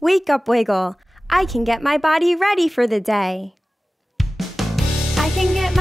Wake up, Wiggle. I can get my body ready for the day. I can get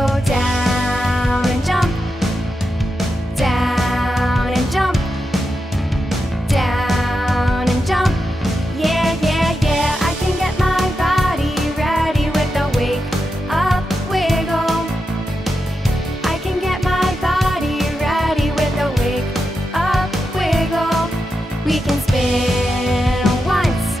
Spin once.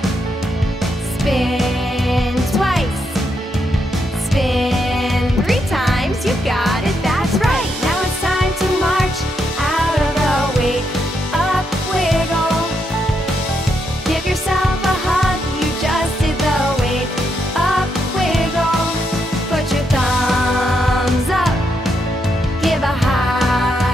Spin.